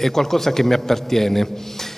è qualcosa che mi appartiene.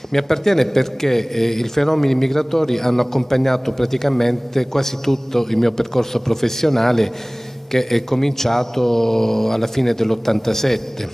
Mi appartiene perché eh, i fenomeni migratori hanno accompagnato praticamente quasi tutto il mio percorso professionale che è cominciato alla fine dell'87.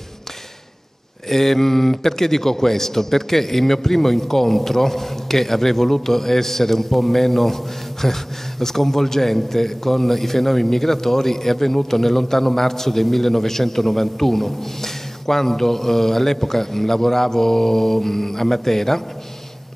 Ehm, perché dico questo? Perché il mio primo incontro, che avrei voluto essere un po' meno sconvolgente con i fenomeni migratori, è avvenuto nel lontano marzo del 1991 quando eh, all'epoca lavoravo mh, a Matera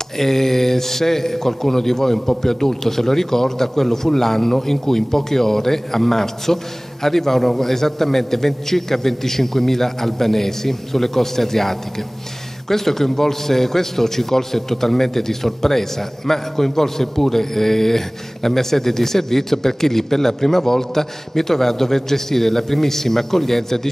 e se qualcuno di voi un po' più adulto se lo ricorda, quello fu l'anno in cui in poche ore, a marzo, arrivarono esattamente 20, circa 25.000 albanesi sulle coste adriatiche. Questo, questo, ci colse totalmente di sorpresa, ma coinvolse pure eh, la mia sede di servizio perché lì per la prima volta mi trovai a dover gestire la primissima accoglienza di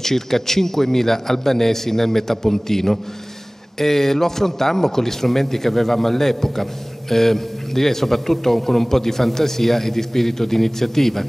circa 5.000 albanesi nel Metapontino. E lo affrontammo con gli strumenti che avevamo all'epoca, eh, direi soprattutto con un po' di fantasia e di spirito di iniziativa,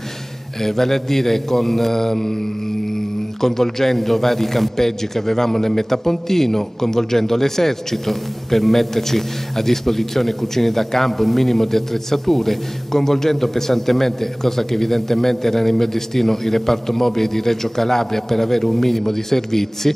eh, vale a dire con... Um, coinvolgendo vari campeggi che avevamo nel Metapontino, coinvolgendo l'esercito per metterci a disposizione cucine da campo, un minimo di attrezzature, coinvolgendo pesantemente, cosa che evidentemente era nel mio destino, il reparto mobile di Reggio Calabria per avere un minimo di servizi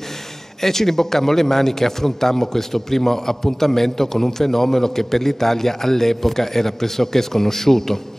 e ci rimboccammo le mani che affrontammo questo primo appuntamento con un fenomeno che per l'Italia all'epoca era pressoché sconosciuto.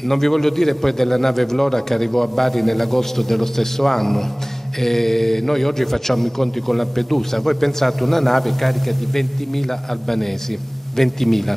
Non vi voglio dire poi della nave Vlora che arrivò a Bari nell'agosto dello stesso anno. E noi oggi facciamo i conti con Lampedusa. Voi pensate una nave carica di 20.000 albanesi, 20.000.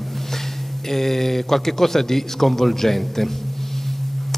E qualche cosa di sconvolgente.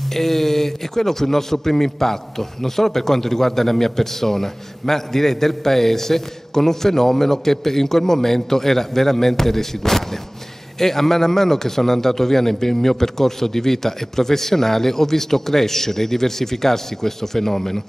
E, e, quello fu il nostro primo impatto, non solo per quanto riguarda la mia persona, ma direi del paese, con un fenomeno che in quel momento era veramente residuale. E a mano a mano che sono andato via nel mio percorso di vita e professionale ho visto crescere e diversificarsi questo fenomeno.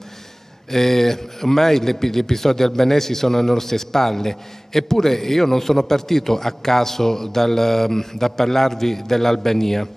Eh, ormai gli episodi albanesi sono alle nostre spalle, eppure io non sono partito a caso dal, da parlarvi dell'Albania.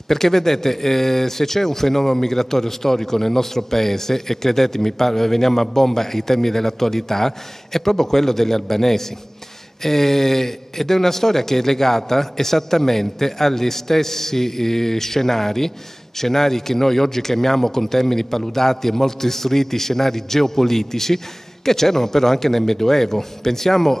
Perché vedete, eh, se c'è un fenomeno migratorio storico nel nostro paese, e credetemi, veniamo a bomba ai temi dell'attualità, è proprio quello degli albanesi. Eh, ed è una storia che è legata esattamente agli stessi eh, scenari, scenari che noi oggi chiamiamo con termini paludati e molto istruiti scenari geopolitici, che c'erano però anche nel Medioevo. Pensiamo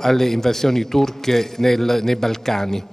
alle invasioni turche nel, nei Balcani.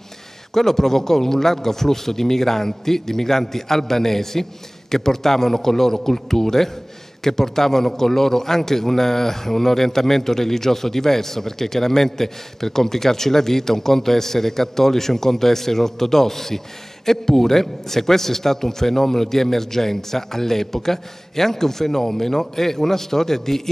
Quello provocò un largo afflusso di migranti, di migranti albanesi, che portavano con loro culture, che portavano con loro anche una, un orientamento religioso diverso, perché chiaramente per complicarci la vita un conto è essere cattolici, un conto è essere ortodossi. Eppure, se questo è stato un fenomeno di emergenza all'epoca, è anche un fenomeno, è una storia di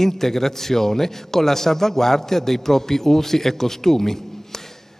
integrazione con la salvaguardia dei propri usi e costumi.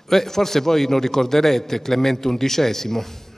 Beh, forse voi non ricorderete Clemente XI,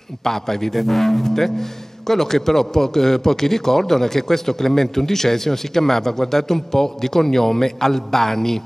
un papa evidentemente, quello che però po- eh, pochi ricordano è che questo Clemente XI si chiamava, guardate un po', di cognome Albani,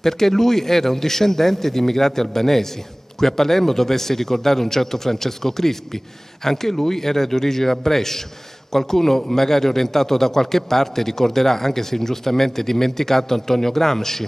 perché lui era un discendente di immigrati albanesi. Qui a Palermo dovesse ricordare un certo Francesco Crispi, anche lui era di origine a Brescia. Qualcuno, magari orientato da qualche parte, ricorderà, anche se ingiustamente dimenticato, Antonio Gramsci.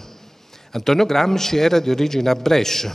Antonio Gramsci era di origine a Brescia,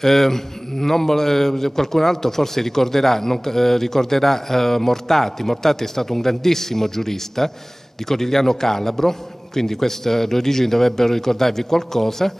eh, non, eh, qualcun altro forse ricorderà, non, eh, ricorderà eh, Mortati. Mortati è stato un grandissimo giurista di Corigliano Calabro, quindi queste origini dovrebbero ricordarvi qualcosa,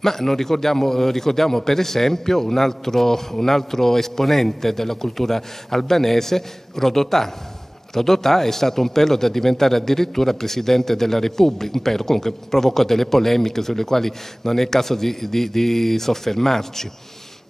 ma ricordiamo, eh, ricordiamo, per esempio un altro, un altro esponente della cultura albanese, Rodotà, Rodotà è stato un pelo da diventare addirittura Presidente della Repubblica, un pelo comunque provocò delle polemiche sulle quali non è il caso di, di, di soffermarci.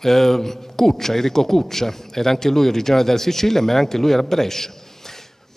Eh, Cuccia, Enrico Cuccia, era anche lui originario della Sicilia, ma anche lui era Brescia.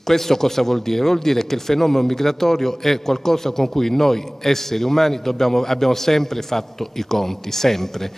Questo cosa vuol dire? Vuol dire che il fenomeno migratorio è qualcosa con cui noi esseri umani dobbiamo, abbiamo sempre fatto i conti, sempre.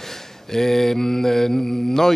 Eh,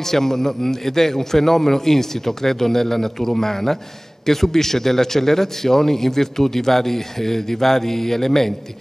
siamo, ed è un fenomeno insito, credo, nella natura umana che subisce delle accelerazioni in virtù di vari, eh, di vari elementi.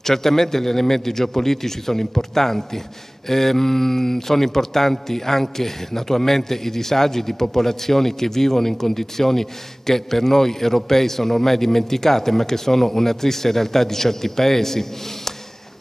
Certamente gli elementi geopolitici sono importanti, ehm, sono importanti anche naturalmente i disagi di popolazioni che vivono in condizioni che per noi europei sono ormai dimenticate, ma che sono una triste realtà di certi paesi.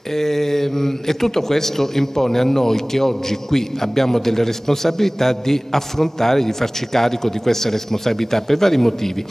E, ehm, e, tutto questo impone a noi che oggi qui abbiamo delle responsabilità di affrontare, di farci carico di questa responsabilità per vari motivi.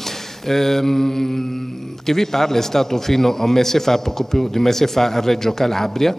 Ehm, chi vi parla è stato fino a un mese fa, poco più di un mese fa, a Reggio Calabria.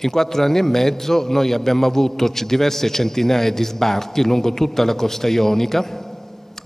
In quattro anni e mezzo noi abbiamo avuto diverse centinaia di sbarchi lungo tutta la costa ionica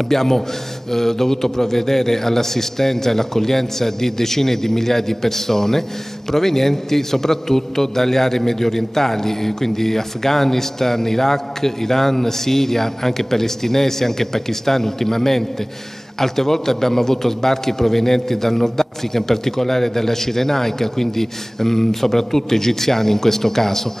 Abbiamo eh, dovuto provvedere all'assistenza e all'accoglienza di decine di migliaia di persone provenienti soprattutto dalle aree medio orientali, quindi Afghanistan, Iraq, Iran, Siria, anche palestinesi, anche pakistani ultimamente. Altre volte abbiamo avuto sbarchi provenienti dal Nord Africa, in particolare dalla Cirenaica, quindi ehm, soprattutto egiziani in questo caso.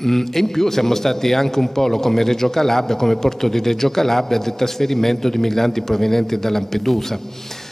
Mm, e in più siamo stati anche un polo come Reggio Calabria, come Porto di Reggio Calabria, del trasferimento di migranti provenienti da Lampedusa.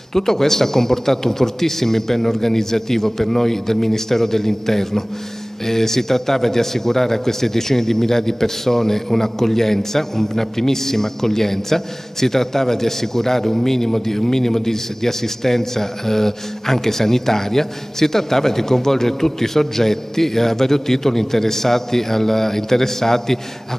Tutto questo ha comportato un fortissimo impegno organizzativo per noi del Ministero dell'Interno. Eh, si trattava di assicurare a queste decine di migliaia di persone un'accoglienza, una primissima accoglienza, si trattava di assicurare un minimo di, un minimo di, di assistenza eh, anche sanitaria, si trattava di coinvolgere tutti i soggetti eh, a vario titolo interessati, alla, interessati a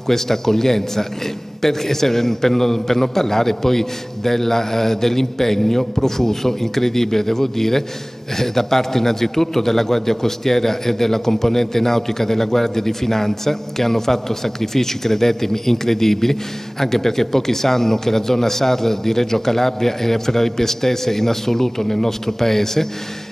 questa accoglienza. Perché, per, non, per, non, parlare poi eh, dell'impegno profuso, incredibile devo dire, eh, da parte innanzitutto della Guardia Costiera e della componente nautica della Guardia di Finanza, che hanno fatto sacrifici, credetemi, incredibili, anche perché pochi sanno che la zona SAR di Reggio Calabria è fra le più estese in assoluto nel nostro Paese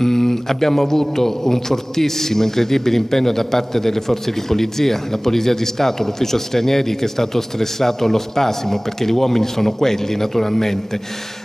Mm, abbiamo avuto un fortissimo, incredibile impegno da parte delle forze di polizia, la Polizia di Stato, l'Ufficio Stranieri che è stato stressato allo spasimo perché gli uomini sono quelli naturalmente.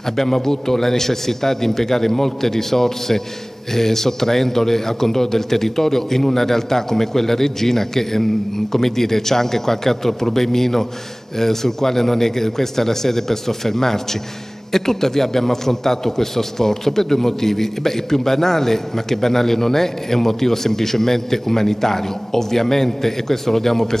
Abbiamo avuto la necessità di impiegare molte risorse eh, sottraendole al controllo del territorio in una realtà come quella regina che ehm, come dire, c'è anche qualche altro problemino eh, sul quale non è questa la sede per soffermarci. E tuttavia abbiamo affrontato questo sforzo per due motivi. Beh, il più banale, ma che banale non è, è un motivo semplicemente umanitario, ovviamente, e questo lo diamo per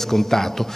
scontato.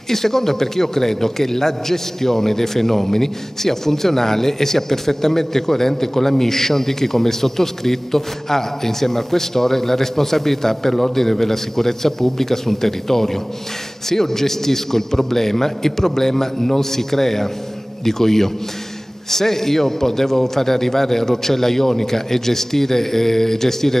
Il secondo è perché io credo che la gestione dei fenomeni sia funzionale e sia perfettamente coerente con la mission di chi come sottoscritto ha insieme al questore la responsabilità per l'ordine e per la sicurezza pubblica su un territorio. Se io gestisco il problema, il problema non si crea, dico io. Se io devo fare arrivare Roccella Ionica e gestire, eh, gestire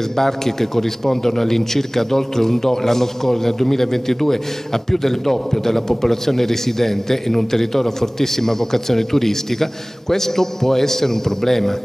sbarchi che corrispondono all'incirca ad oltre un do, l'anno scorso, nel 2022, a più del doppio della popolazione residente in un territorio a fortissima vocazione turistica, questo può essere un problema.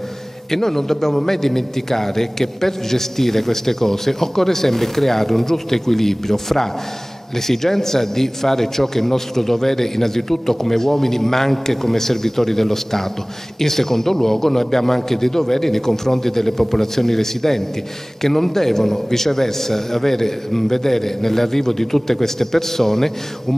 E noi non dobbiamo mai dimenticare che per gestire queste cose occorre sempre creare un giusto equilibrio fra l'esigenza di fare ciò che è nostro dovere innanzitutto come uomini ma anche come servitori dello Stato. In secondo luogo noi abbiamo anche dei doveri nei confronti delle popolazioni residenti che non devono viceversa avere, vedere nell'arrivo di tutte queste persone un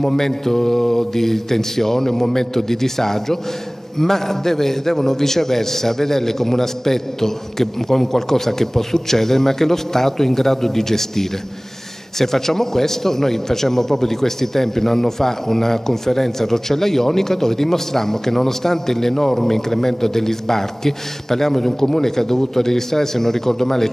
momento di tensione, un momento di disagio ma deve, devono viceversa vederle come un aspetto, che, come qualcosa che può succedere, ma che lo Stato è in grado di gestire. Se facciamo questo, noi facciamo proprio di questi tempi un anno fa una conferenza a Roccella Ionica dove dimostrammo che nonostante l'enorme incremento degli sbarchi, parliamo di un comune che ha dovuto registrare, se non ricordo male,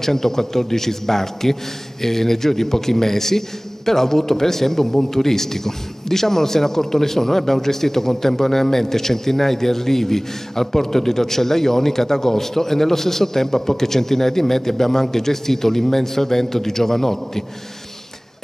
114 sbarchi eh, nel giro di pochi mesi, però ha avuto per esempio un buon turistico. Diciamo non se ne è accorto nessuno, noi abbiamo gestito contemporaneamente centinaia di arrivi al porto di Roccella Ionica ad agosto e nello stesso tempo a poche centinaia di metri abbiamo anche gestito l'immenso evento di Giovanotti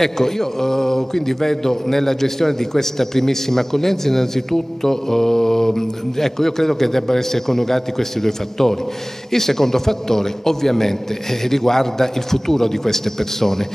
Ecco, io eh, quindi vedo nella gestione di questa primissima accoglienza innanzitutto, eh, ecco, io credo che debbano essere coniugati questi due fattori. Il secondo fattore ovviamente eh, riguarda il futuro di queste persone.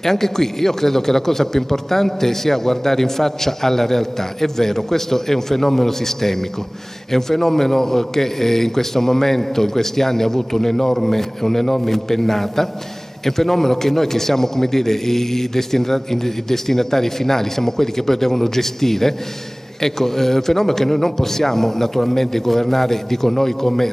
E anche qui io credo che la cosa più importante sia guardare in faccia alla realtà. È vero, questo è un fenomeno sistemico, è un fenomeno eh, che eh, in questo momento, in questi anni, ha avuto un'enorme, un'enorme impennata è un fenomeno che noi che siamo come dire, i, destinatari finali, siamo quelli che poi devono gestire, Ecco, è un fenomeno che noi non possiamo naturalmente governare, dico noi come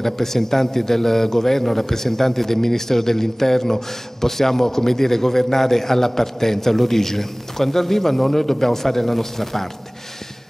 rappresentanti del governo, rappresentanti del Ministero dell'Interno, possiamo come dire, governare alla partenza, all'origine. Quando arrivano noi dobbiamo fare la nostra parte.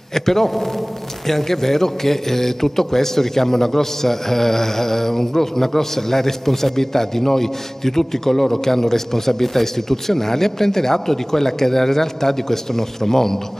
E però È anche vero che eh, tutto questo richiama una grossa, eh, un una grossa, la responsabilità di noi, di tutti coloro che hanno responsabilità istituzionali, a prendere atto di quella che è la realtà di questo nostro mondo.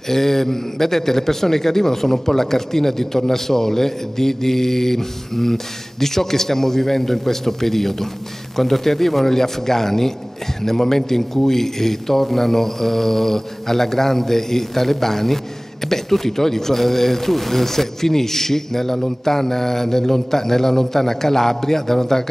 Eh, vedete, le persone che arrivano sono un po' la cartina di tornasole di, di, mh, di, ciò che stiamo vivendo in questo periodo. Quando ti arrivano gli afghani, nel momento in cui eh, tornano eh, alla grande i talebani, e beh, tu trovi, eh, tu eh, finisci nella lontana, nel lonta, nella lontana Calabria lontana,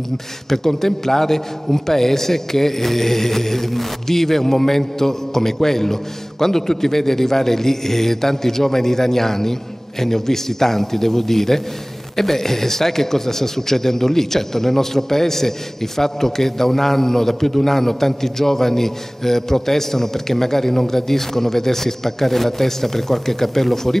per contemplare un paese che eh, vive un momento come quello. Quando tu ti vedi arrivare lì eh, tanti giovani iraniani, e ne ho visti tanti devo dire, e beh, eh, sai che cosa sta succedendo lì? Certo, nel nostro paese il fatto che da un anno, da più di un anno, tanti giovani eh, protestano perché magari non gradiscono vedersi spaccare la testa per qualche capello fuori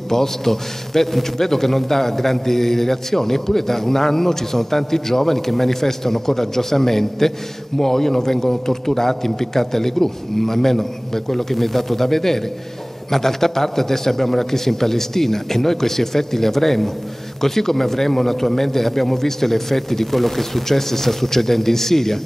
posto, vedo che non dà grandi reazioni, eppure da un anno ci sono tanti giovani che manifestano coraggiosamente, muoiono, vengono torturati, impiccati alle gru, almeno per quello che mi è dato da vedere. Ma d'altra parte adesso abbiamo la crisi in Palestina e noi questi effetti li avremo. Così come avremo naturalmente, abbiamo visto gli effetti di quello che è successo e sta succedendo in Siria.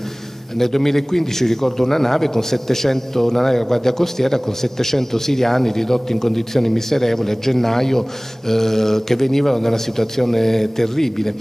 Nel 2015 ricordo una nave, con 700, una nave della Guardia Costiera con 700 siriani ridotti in condizioni miserevoli a gennaio eh, che venivano da una situazione terribile.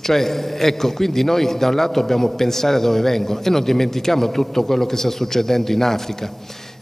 Cioè, ecco, quindi noi da un lato dobbiamo pensare a dove vengono e non dimentichiamo tutto quello che sta succedendo in Africa.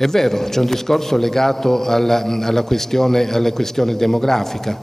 È vero, c'è un discorso legato alla, alla, questione, alla questione, demografica.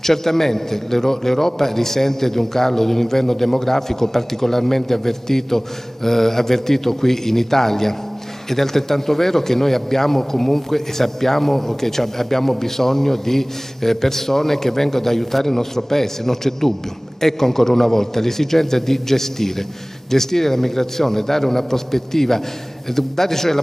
Certamente l'Europa risente di un calo, di un inverno demografico particolarmente avvertito, eh, avvertito qui in Italia. Ed è altrettanto vero che noi abbiamo comunque e sappiamo che abbiamo bisogno di eh, persone che vengono ad aiutare il nostro Paese, non c'è dubbio. Ecco ancora una volta l'esigenza di gestire, gestire la migrazione, dare una prospettiva dare cioè la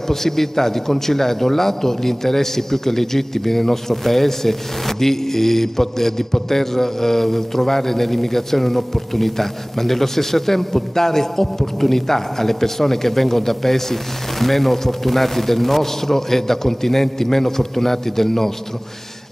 possibilità di conciliare da un lato gli interessi più che legittimi nel nostro Paese di, eh, di poter eh, trovare nell'immigrazione un'opportunità, ma nello stesso tempo dare opportunità alle persone che vengono da paesi meno fortunati del nostro e da continenti meno fortunati del nostro.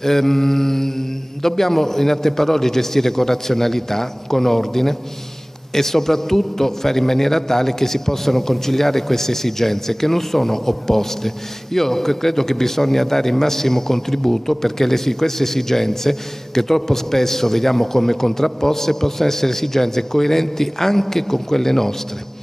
Ehm, dobbiamo in altre parole gestire con razionalità, con ordine e soprattutto fare in maniera tale che si possano conciliare queste esigenze che non sono opposte. Io credo che bisogna dare il massimo contributo perché le, queste esigenze, che troppo spesso vediamo come contrapposte, possano essere esigenze coerenti anche con quelle nostre.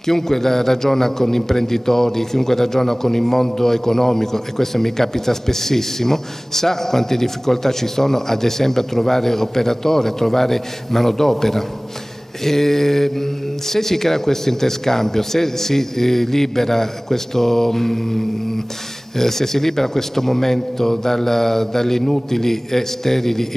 Chiunque ragiona con imprenditori, chiunque ragiona con il mondo economico, e questo mi capita spessissimo, sa quante difficoltà ci sono ad esempio a trovare operatore, a trovare manodopera. E, ehm, se si crea questo interscambio, se si eh, libera questo, mh, eh, se si libera questo momento dalla, dalle inutili e sterili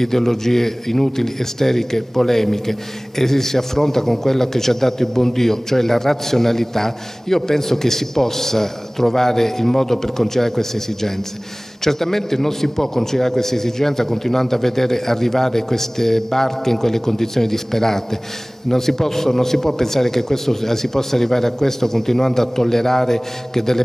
ideologie, inutili e sterili polemiche e si affronta con quello che ci ha dato il buon Dio, cioè la razionalità, io penso che si possa trovare il modo per conciliare queste esigenze. Certamente non si può conciliare questa esigenza continuando a vedere arrivare queste barche in quelle condizioni disperate. Non si, posso, non si può pensare che questo, si possa arrivare a questo continuando a tollerare che delle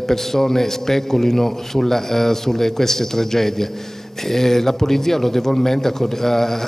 persone speculino sulla, uh, sulle queste tragedie. Eh, la polizia lodevolmente a,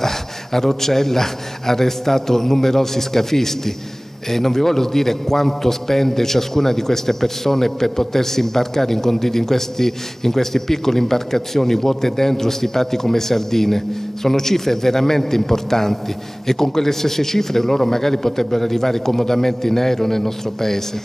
a Roccella ha arrestato numerosi scafisti eh, non vi voglio dire quanto spende ciascuna di queste persone per potersi imbarcare in, in, questi, in queste piccole imbarcazioni vuote dentro, stipati come sardine. Sono cifre veramente importanti e con quelle stesse cifre loro magari potrebbero arrivare comodamente in aereo nel nostro paese.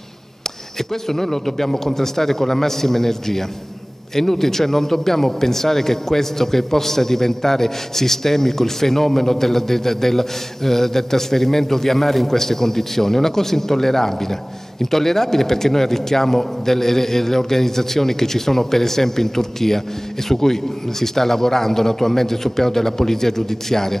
E questo noi lo dobbiamo contrastare con la massima energia. È inutile, cioè non dobbiamo pensare che questo che possa diventare sistemico il fenomeno del, del, del, eh, del, trasferimento via mare in queste condizioni, è una cosa intollerabile. Intollerabile perché noi arricchiamo delle organizzazioni che ci sono per esempio in Turchia e su cui si sta lavorando naturalmente sul piano della polizia giudiziaria.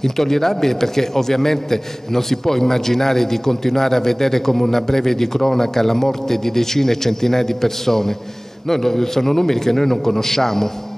Intollerabile perché ovviamente non si può immaginare di continuare a vedere come una breve di cronaca la morte di decine e centinaia di persone noi, sono numeri che noi non conosciamo,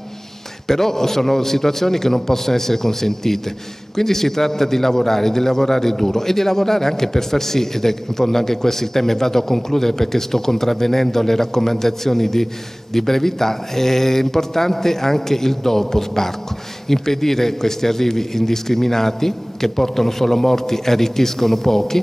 Però sono situazioni che non possono essere consentite. Quindi si tratta di lavorare, di lavorare duro e di lavorare anche per far sì, ed è in fondo anche questo il tema, e vado a concludere perché sto contravvenendo le raccomandazioni di, di brevità, è importante anche il dopo sbarco, impedire questi arrivi indiscriminati che portano solo morti e arricchiscono pochi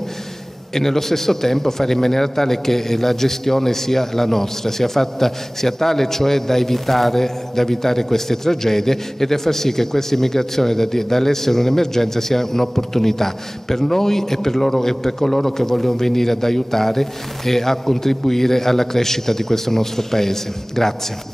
e nello stesso tempo fare in maniera tale che la gestione sia la nostra, sia, fatta, sia tale cioè da evitare, da evitare, queste tragedie e da far sì che questa immigrazione dall'essere un'emergenza sia un'opportunità per noi e per, loro, e per coloro che vogliono venire ad aiutare e a contribuire alla crescita di questo nostro Paese. Grazie.